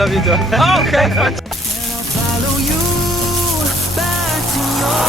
love you too Okay. follow you back to your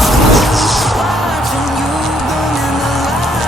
watching you burn in the light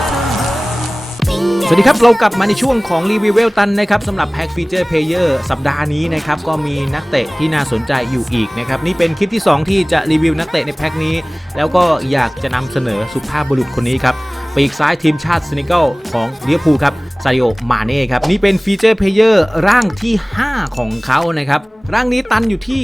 of สวัสดีครับ เรากลับมาในช่วงของรีวิวเวลตันนะครับสำหรับแพ็กฟีเจอร์เพลเยอร์สัปดาห์นี้นะครับ ก็มีนักเตะที่น่าสนใจอยู่อีกนะครับ นี่เป็นคลิปที่ 2 ที่จะรีวิวนักเตะในแพ็กนี้ แล้วก็อยากจะนำเสนอสุภาพบุรุษคนนี้ครับ ปีกซ้ายทีมชาติเซนิเกลของเลียพูลครับ ซาริโอ มาเน่ครับ นี่เป็นฟีเจอร์เพลเยอร์ร่างที่ 5 ของเขานะครับร่างนี้ตันอยู่ที่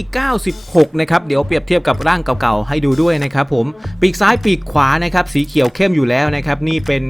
96 นะครับ เดี๋ยวเปรียบเทียบกับร่างเก่าๆ ให้ดูด้วยนะครับผม ปีกซ้ายปีกขวานะครับ สีเขียวเข้มอยู่แล้วนะครับ นี่เป็น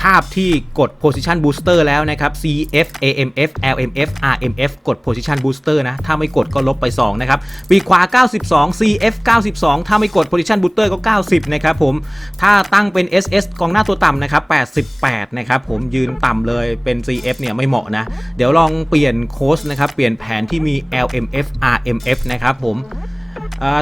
ภาพที่กด position booster แล้วนะครับ CF AMF LMF RMF กด position booster นะ ถ้าไม่กดก็ลบไป 2 นะครับ ปีกขวา 92 CF 92 ถ้าไม่กด position booster ก็ 90 นะครับผม ถ้าตั้งเป็น SS กองหน้าตัวต่ำนะครับ 88 นะครับผม ยืนต่ำเลย เป็น CF เนี่ยไม่เหมาะนะ เดี๋ยวลองเปลี่ยนโค้ชนะครับ เปลี่ยนแผนที่มี LMF F RMF นะครับผม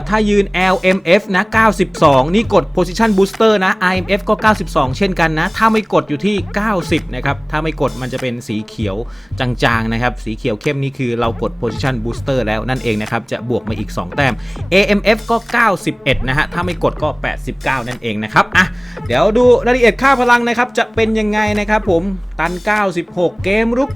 ถ้ายืน LMF นะ 92 นี่กด position booster นะ IMF ก็ 92 เช่นกันนะ ถ้าไม่กดอยู่ที่ 90 นะครับ ถ้าไม่กดมันจะเป็นสีเขียวจางๆ นะครับ สีเขียวเข้มนี่คือเรากด position booster แล้วนั่นเองนะครับ จะบวกมาอีก 2 แต้ม AMF ก็ 91 นะฮะ ถ้าไม่กดก็ 89 นั่นเองนะครับ อะ เดี๋ยวดูรายละเอียดค่าพลังนะครับ จะเป็นยังไงนะครับผม ตัน 96 เกมรุก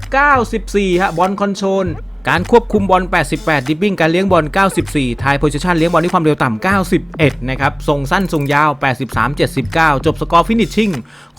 94 ฮะ บอลคอนโทรล การควบคุมบอล 88 ดิบบิ้ง การเลี้ยงบอล 94 ทายโพซิชันเลี้ยงบอลด้วยความเร็วต่ำ 91 นะครับส่งสั้นส่งยาว 83 79 จบสกอร์ฟินิชชิ่ง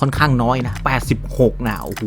ค่อนข้างน้อยนะ 86 นะ โอ้โห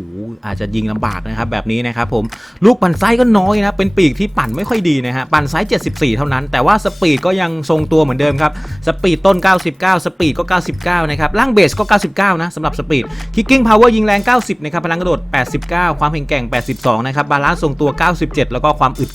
อาจจะยิงลำบากนะครับ แบบนี้นะครับผม ลูกปั่นไซส์ก็น้อยนะ เป็นปีกที่ปั่นไม่ค่อยดีนะฮะ ปั่นไซส์74 เท่านั้น แต่ว่าสปีดก็ยังทรงตัวเหมือนเดิมครับ สปีดต้น 99 สปีดก็ 99 นะครับ ล่างเบสก็ 99 นะสำหรับสปีด คิกกิ้งพาวเวอร์ยิงแรง 90 นะครับ พลังกระโดด 89 ความแข็งแกร่ง 82 นะครับ บาลานซ์ทรงตัว 97 แล้วก็ความอึด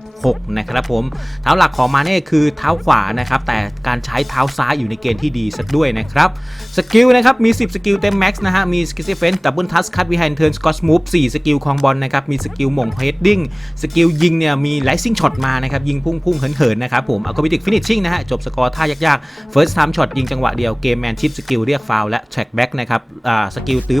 96 นะครับผมเท้าหลักของมาเน่คือเท้าขวานะครับแต่การใช้เท้าซ้ายอยู่ในเกณฑ์ที่ดีสักด้วยนะครับสกิลนะครับมี 10 สกิลเต็มแม็กซ์นะฮะมีสกิลเฟนดับเบิลทัสคัตวิ h ฮนเทิร์นสกอตมูฟ4สกิลคองบอลนะครับมีสกิลหม่งเฮดดิ้งสกิลยิงเนี่ยมีไลซิ่งช็อตมานะครับยิงพุ่งพุ่งเหินๆนะครับผมอัลกอริทิกฟินิชชิ่งนะฮะจบสกอร์ท่ายากๆ First time shot ยิงจังหวะเดียวเกมแมนชิปสกิลเรียกฟาวและแทร็กแบ็กนะครับอ่าสกิลตื้อ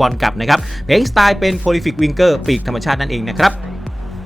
บอลกลับนะครับเพลงสไตล์เป็นโพลิฟิกวิงเกอร์ปีกธรรมชาตินั่นเองนะครับ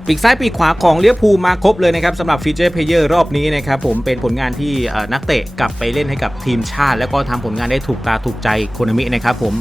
ปีกซ้ายปีกขวาของเลียพูมาครบเลยนะครับสำหรับฟีเจอร์เพลเยอร์รอบนี้นะครับผมเป็นผลงานที่นักเตะกลับไปเล่นให้กับทีมชาติ แล้วก็ทำผลงานได้ถูกตาถูกใจโคนามินะครับผม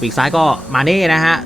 ปีกซ้ายก็มาเน่นะฮะ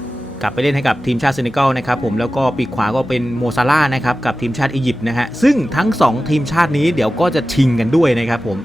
กลับไปเล่นให้กับทีมชาติเซนิกัลนะครับผมแล้วก็ปีกขวาก็เป็นโมซาร่านะครับกับทีมชาติอียิปต์นะฮะซึ่งทั้ง 2 ทีมชาตินี้เดี๋ยวก็จะชิงกันด้วยนะครับผม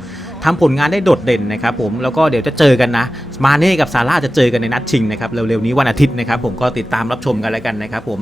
ทำผลงานได้โดดเด่นนะครับผมแล้วก็เดี๋ยวจะเจอกันนะ มาเน่กับซาร่าจะเจอกันในนัดชิงนะครับเร็วๆนี้วันอาทิตย์นะครับผมก็ติดตามรับชมกันแล้วกันนะครับผม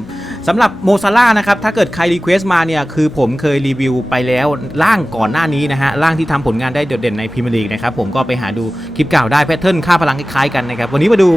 สำหรับโมซาร่านะครับถ้าเกิดใครรีเควสต์มาเนี่ยคือผมเคยรีวิวไปแล้วร่างก่อนหน้านี้นะฮะร่างที่ทำผลงานได้โดดเด่นในพรีเมียร์ลีกนะครับผมก็ไปหาดูคลิปเก่าได้แพทเทิร์นค่าพลังคล้ายๆกันนะครับวันนี้มาดู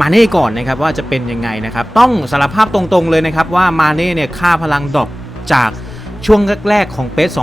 มาเน่ก่อนนะครับว่าจะเป็นยังไงนะครับต้องสารภาพตรงๆเลยนะครับว่ามาเน่เนี่ยค่าพลังดรอปจาก ช่วงแรก ๆ ของเปส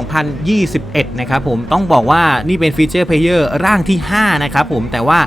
2021 นะครับผมต้องบอกว่านี่เป็นฟีเจอร์เพลเยอร์ร่างที่ 5 นะครับผมแต่ว่า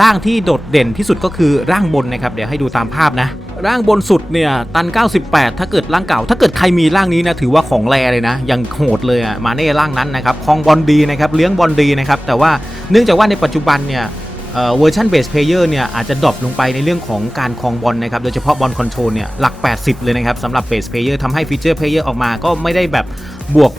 ร่างที่โดดเด่นที่สุดก็คือร่างบนนะครับ เดี๋ยวให้ดูตามภาพนะ ร่างบนสุดเนี่ย ตัน 98 ถ้าเกิดร่างเก่า ถ้าเกิดใครมีร่างนี้นะถือว่าของแรเลยนะยังโหดเลยอะมาเน่ร่างนั้นนะครับคลองบอลดีนะครับเลี้ยงบอลดีนะครับแต่ว่าเนื่องจากว่าในปัจจุบันเนี่ย เวอร์ชันเบสเพลเยอร์เนี่ยอาจจะดรอปลงไปในเรื่องของการครองบอลนะครับโดยเฉพาะบอลคอนโทรลเนี่ยหลัก 80 เลยนะครับสำหรับเบสเพลเยอร์ทำให้ฟีเจอร์เพลเยอร์ออกมาก็ไม่ได้แบบบวก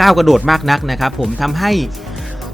ก้าวกระโดดมากนักนะครับผมทำให้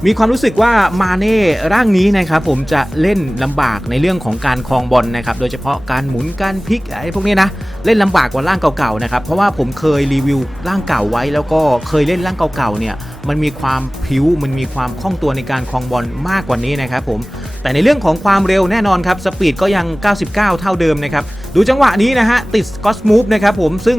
มีความรู้สึกว่ามาเน่ร่างนี้นะครับผมจะเล่นลำบากในเรื่องของการครองบอลนะครับโดยเฉพาะการหมุนการพลิกอะไรพวกนี้นะเล่นลำบากกว่าร่างเก่าๆนะครับเพราะว่าผมเคยรีวิวร่างเก่าไว้ แล้วก็เคยเล่นร่างเก่าๆเนี่ยมันมีความผิวมันมีความคล่องตัวในการครองบอลมากกว่านี้นะครับผม แต่ในเรื่องของความเร็วแน่นอนครับสปีดก็ยัง 99 เท่าเดิมนะครับ ดูจังหวะนี้นะฮะ ติดสกอตมูฟนะครับผมซึ่ง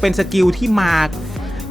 เป็นสกิลที่มา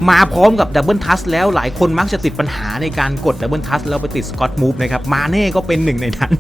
มาพร้อมกับดับเบิลทัสแล้วหลายคนมักจะติดปัญหาในการกดดับเบิลทัสแล้วไปติดสกอตมูฟนะครับ มาเน่ก็เป็นหนึ่งในนั้น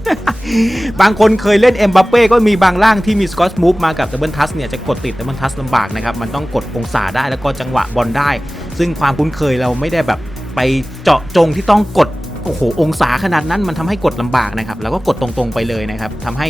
บางคนเคยเล่นเอ็มบัปเป้ก็มีบางร่างที่มีสกอตมูฟมากับดับเบิลทัสเนี่ยจะกดติดดับเบิลทัสลำบากนะครับ มันต้องกดองศาได้แล้วก็จังหวะบอลได้ ซึ่งความคุ้นเคยเราไม่ได้แบบไปเจาะจงที่ต้องกด โอ้โหองศาขนาดนั้นมันทำให้กดลำบากนะครับแล้วก็กดตรงๆไปเลยนะครับทำให้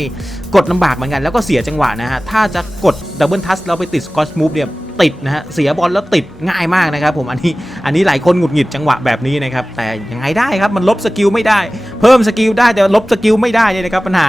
กดลำบากเหมือนกันแล้วก็เสียจังหวะนะฮะถ้าจะกดดับเบิลทัสแล้วไปติดสกอตมูฟเนี่ยติดนะฮะเสียบอลแล้วติดง่ายมากนะครับผมอันนี้อันนี้หลายคนหงุดหงิดจังหวะแบบนี้นะครับแต่ยังไงได้ครับมันลบสกิลไม่ได้ เพิ่มสกิลได้แต่ลบสกิลไม่ได้เลยนะครับปัญหา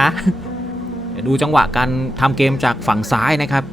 ดูจังหวะการทำเกมจากฝั่งซ้ายนะครับ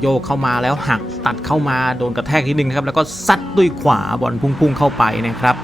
โยกเข้ามาแล้วหักตัดเข้ามาโดนกระแทกนิดนึงนะครับแล้วก็ซัดด้วยขวาบอลพุ่งๆเข้าไปนะครับ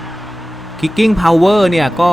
Kicking Power เนี่ยก็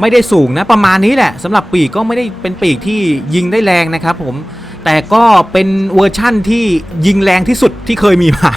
ไม่ได้สูงนะประมาณนี้แหละสำหรับปีกก็ไม่ได้เป็นปีกที่ยิงได้แรงนะครับผมแต่ก็เป็นเวอร์ชั่นที่ยิงแรงที่สุดที่เคยมีมา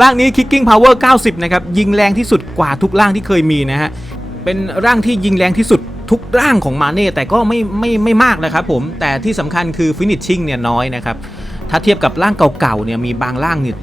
ร่างนี้ Kicking Power 90 นะครับ ยิงแรงที่สุดกว่าทุกร่างที่เคยมีนะฮะ เป็นร่างที่ยิงแรงที่สุดทุกร่างของมาเน่แต่ก็ไม่ไม่ไม่มากนะครับผม แต่ที่สำคัญคือ Finishing เนี่ยน้อยนะครับ ถ้าเทียบกับร่างเก่าๆเนี่ยมีบางร่างเนี่ย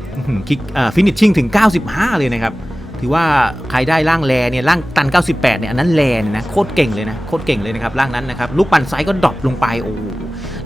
คิกฟินิชชิ่งถึง 95 เลยนะครับ ถือว่าใครได้ร่างแรเนี่ยร่างตัน 98เนี่ยอันนั้นแรเนี่ยนะโคตรเก่งเลยนะโคตรเก่งเลยนะครับร่างนั้นนะครับลูกปั่นไซส์ก็ดรอปลงไปโอ้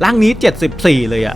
ร่างนี้ 74 เลยอะ่ะ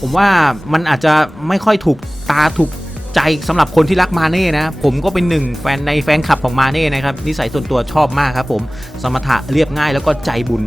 ผมว่ามันอาจจะไม่ค่อยถูกตาถูกใจสำหรับคนที่รักมาเน่นะ ผมก็เป็นหนึ่งแฟนในแฟนคลับของมาเน่นะครับ นิสัยส่วนตัวชอบมากครับผมสมถะเรียบง่ายแล้วก็ใจบุญ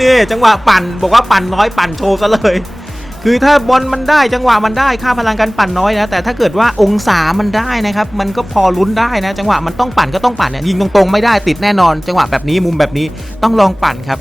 นี่จังหวะปั่นบอกว่าปั่นน้อยปั่นโชว์ซะเลย คือถ้าบอลมันได้จังหวะมันได้ค่าพลังการปั่นน้อยนะ แต่ถ้าเกิดว่าองศามันได้นะครับ มันก็พอลุ้นได้นะ จังหวะมันต้องปั่นก็ต้องปั่นเนี่ยยิงตรงๆไม่ได้ติดแน่นอน จังหวะแบบนี้มุมแบบนี้ต้องลองปั่นครับ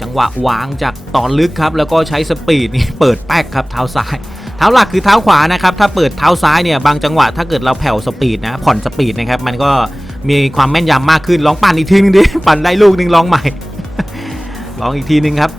จังหวะวางจากตอนลึกครับ แล้วก็ใช้สปีดนี่เปิดแป๊กครับเท้าซ้ายเท้าหลักคือเท้าขวานะครับถ้าเปิดเท้าซ้ายเนี่ยบางจังหวะถ้าเกิดเราแผ่วสปีดนะผ่อนสปีดนะครับมันก็มีความแม่นยำมากขึ้นลองปั่นอีกทีนึงดิปั่นได้ลูกหนึงลองใหม่ ลองอีกทีนึงครับ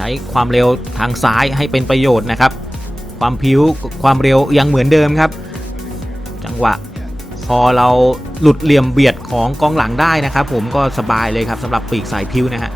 ใช้ความเร็วทางซ้ายให้เป็นประโยชน์นะครับ ความผิวความเร็วยังเหมือนเดิมครับ จังหวะพอเราหลุดเหลี่ยมเบียดของกองหลังได้นะครับ ผมก็สบายเลยครับสำหรับปีกสายพิวนะฮะ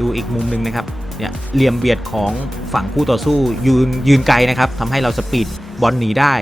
ดูอีกมุมหนึ่งนะครับเนี่ยเหลี่ยมเบียดของฝั่งคู่ต่อสู้ยืนยืนไกลนะครับทำให้เราสปีดบอลหนีได้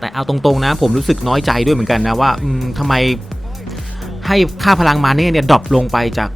แต่เอาตรงๆนะ ผมรู้สึกน้อยใจด้วยเหมือนกันนะว่าอืมทำไมให้ค่าพลังมาเน่เนี่ยดรอปลงไปจาก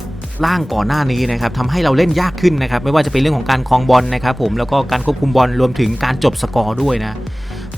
ร่างก่อนหน้านี้นะครับทำให้เราเล่นยากขึ้นนะครับไม่ว่าจะเป็นเรื่องของการคลองบอลนะครับผมแล้วก็การควบคุมบอลรวมถึงการจบสกอร์ด้วยนะ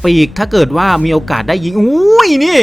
ปีกถ้าเกิดว่ามีโอกาสได้ยิงอุ้ยนี่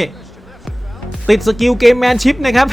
ติดสกิลเกมแมนชิพนะครับ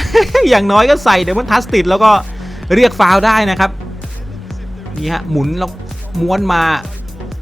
อย่างน้อยก็ใส่เดมอนทัสติดแล้วก็เรียกฟาวได้นะครับนี่ฮะหมุนแล้วม้วนมา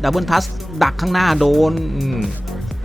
ดับเบิลทัสดักข้างหน้าโดน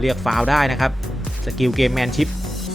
เรียกฟาวได้นะครับ สกิลเกมแมนชิพ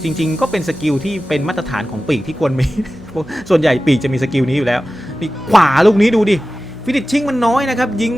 จริง ๆ ก็เป็นสกิลที่เป็นมาตรฐานของปีกที่ควรมี ส่วนใหญ่ปีกจะมีสกิลนี้อยู่แล้วนี่ขวาลูกนี้ดูดิฟินิชชิ่งมันน้อยนะครับ ยิง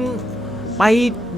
ไป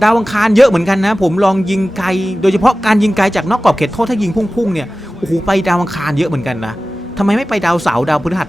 ดาวอังคารเยอะเหมือนกันนะ ผมลองยิงไกล โดยเฉพาะการยิงไกลจากนอกกรอบเขตโทษถ้ายิงพุ่งๆเนี่ยโอ้โหไปดาวอังคารเยอะเหมือนกันนะทำไมไม่ไปดาวเสาร์ดาวพฤหัส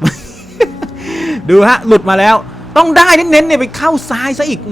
ดูฮะหลุดมาแล้ว ต้องได้เน้นๆเนี่ยไปเข้าซ้ายซะอีกอ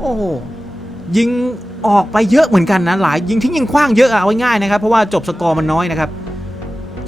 โอ้โหยิง ออกไปเยอะเหมือนกันนะหลายยิงทิ้งยิงขว้างเยอะเอาไว้ง่ายนะครับ เพราะว่าจบสกอร์มันน้อยนะครับ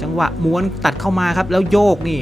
จังหวะม้วนตัดเข้ามาครับ แล้วโยกนี่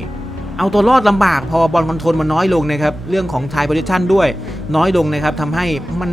เอาตัวรอดลำบากพอบอลคอนโทรลมันน้อยลงนะครับ เรื่องของไทยโพซิชันด้วยน้อยลงนะครับทำให้มัน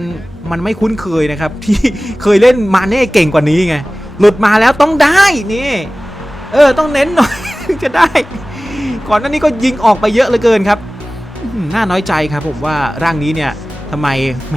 มันไม่คุ้นเคยนะครับ ที่เคยเล่นมาเน่เก่งกว่านี้ไงหลุดมาแล้วต้องได้นี่เออต้องเน้นหน่อยจะได้ ก่อนหน้านี้ก็ยิงออกไปเยอะเหลือเกินครับน่าน้อยใจครับผมว่าร่างนี้เนี่ยทำไมแหม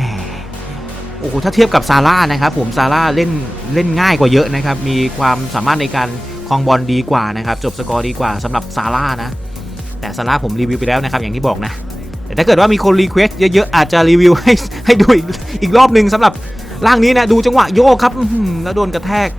โอ้โหถ้าเทียบกับซาร่านะครับผมซาร่าเล่นเล่นง่ายกว่าเยอะนะครับมีความสามารถในการคลองบอลดีกว่านะครับจบสกอร์ดีกว่าสำหรับซาร่านะแต่ซาร่าผมรีวิวไปแล้วนะครับอย่างที่บอกนะแต่ถ้าเกิดว่ามีคนรีเควสเยอะๆอาจจะรีวิวให้ให้ดูอีกอีกรอบหนึ่งสำหรับร่างนี้นะดูจังหวะโยกครับแล้วโดนกระแทก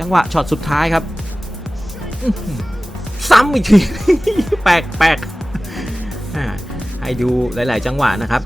จังหวะช็อตสุดท้ายครับซ้ำอีกทีแปลกแปลกให้ดูหลาย ๆ จังหวะนะครับ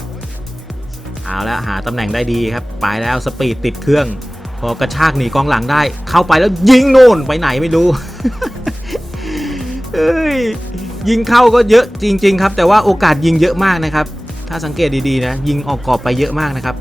เอาแล้วหาตำแหน่งได้ดีครับ ไปแล้วสปีดติดเครื่อง พอกระชากหนีกองหลังได้ เข้าไปแล้วยิงโน่นไปไหนไม่รู้เอ้ยยิงเข้าก็เยอะจริง ๆ ครับ แต่ว่าโอกาสยิงเยอะมากนะครับ ถ้าสังเกตดีๆนะ ยิงออกกรอบไปเยอะมากนะครับ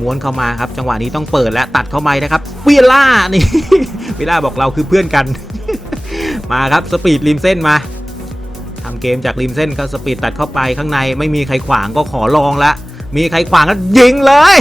ม้วนเข้ามาครับ จังหวะนี้ต้องเปิดและตัดเข้าไปนะครับเวียล่านี่เวียล่าบอกเราคือเพื่อนกัน มาครับสปีดริมเส้นมาทำเกมจากริมเส้นก็สปีดตัดเข้าไปข้างในไม่มีใครขวางก็ขอลองละ มีใครขวางก็ยิงเลย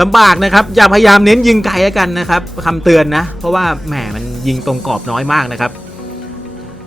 ลำบากนะครับอย่าพยายามเน้นยิงไกลแล้วกันนะครับคำเตือนนะ เพราะว่าแหมมันยิงตรงกรอบน้อยมากนะครับ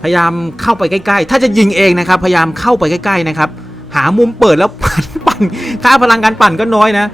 พยายามเข้าไปใกล้ๆ ถ้าจะยิงเองนะครับ พยายามเข้าไปใกล้ ๆนะครับ หามุมเปิดแล้วปั่นปั่นค่าพลังการปั่นก็น้อยนะ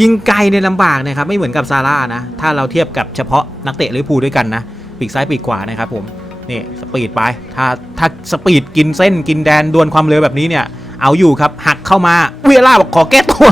ยิงไกลเนี่ยลำบากนะครับ ไม่เหมือนกับซาร่านะ ถ้าเราเทียบกับเฉพาะนักเตะลิเวอร์พูลด้วยกันนะปีกซ้ายปีกขวานะครับผมนี่สปีดไปถ้าถ้าสปีดกินเส้นกินแดนดวลความเร็วแบบนี้เนี่ย เอาอยู่ครับ หักเข้ามาเวียล่าบอกขอแก้ตัว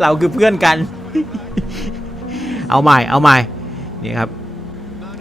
เราคือเพื่อนกัน เอาใหม่เอาใหม่นี่ครับ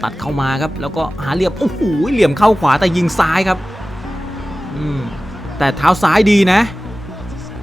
ตัดเข้ามาครับ แล้วก็หาเหลี่ยมโอ้โหเหลี่ยมเข้าขวาแต่ยิงซ้ายครับ อืมแต่เท้าซ้ายดีนะ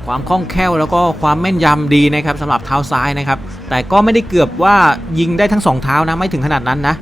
ความคล่องแคล่วแล้วก็ความแม่นยำดีนะครับสำหรับเท้าซ้ายนะครับ แต่ก็ไม่ได้เกือบว่ายิงได้ทั้งสองเท้านะไม่ถึงขนาดนั้นนะ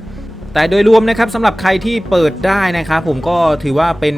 แต่โดยรวมนะครับสำหรับใครที่เปิดได้นะครับ ผมก็ถือว่าเป็น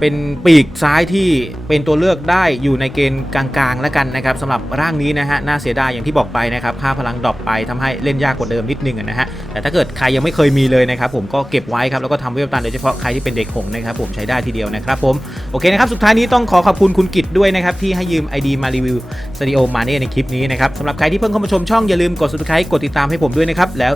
เป็นปีกซ้ายที่เป็นตัวเลือกได้อยู่ในเกณฑ์กลางๆแล้วกันนะครับสำหรับร่างนี้นะฮะน่าเสียดายอย่างที่บอกไปนะครับค่าพลังดรอปไปทำให้เล่นยากกว่าเดิมนิดนึงนะฮะแต่ถ้าเกิดใครยังไม่เคยมีเลยนะครับผมก็เก็บไว้ครับแล้วก็ทำเวลตันโดยเฉพาะใครที่เป็นเด็กหงนะครับผมใช้ได้ทีเดียวนะครับผมโอเคนะครับสุดท้ายนี้ต้องขอขอบคุณคุณกิตด้วยนะครับที่ให้ยืม ID มารีวิวสตูดิโอมาเน่ในคลิปนี้นะครับสำหรับใครที่เพิ่งเข้ามาชมช่องอย่าลืมกด subscribe กดติดตามให้ผมด้วยนะครับแล้ว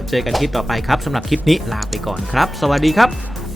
เจอกันคลิปต่อไปครับสำหรับคลิปนี้ลาไปก่อนครับ สวัสดีครับ